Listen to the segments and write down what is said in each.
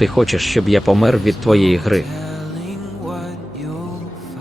Ти хочеш, щоб я помер від твоєї гри?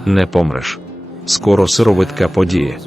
Не помреш. Скоро сировитка подіє.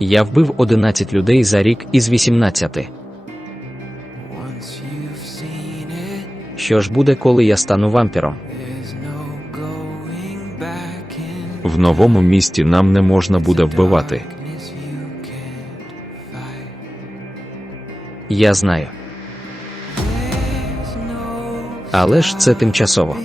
Я вбив 11 людей за рік із 18. Що ж буде, коли я стану вампіром? В новому місті нам не можна буде вбивати. Я знаю. Але ж це тимчасово.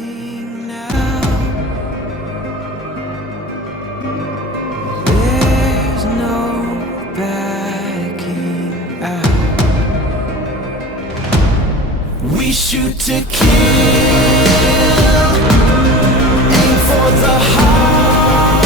There's no backing out. We shoot to kill, aim for the heart,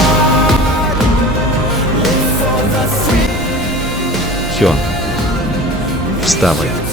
live for the thrill. Хьон. Вставай.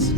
Secrets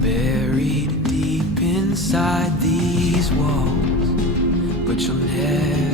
buried deep inside these walls, but you'll never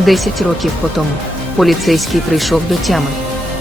10 років по тому поліцейський прийшов до тями.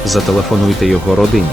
Зателефонуйте його родині.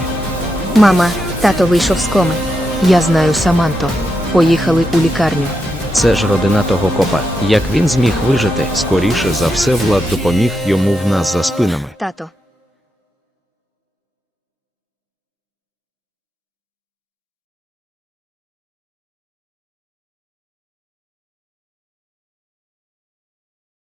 Мама, тато вийшов з коми. Я знаю Саманто. Поїхали у лікарню. Це ж родина того копа. Як він зміг вижити? Скоріше за все, влад допоміг йому в нас за спинами. Тато,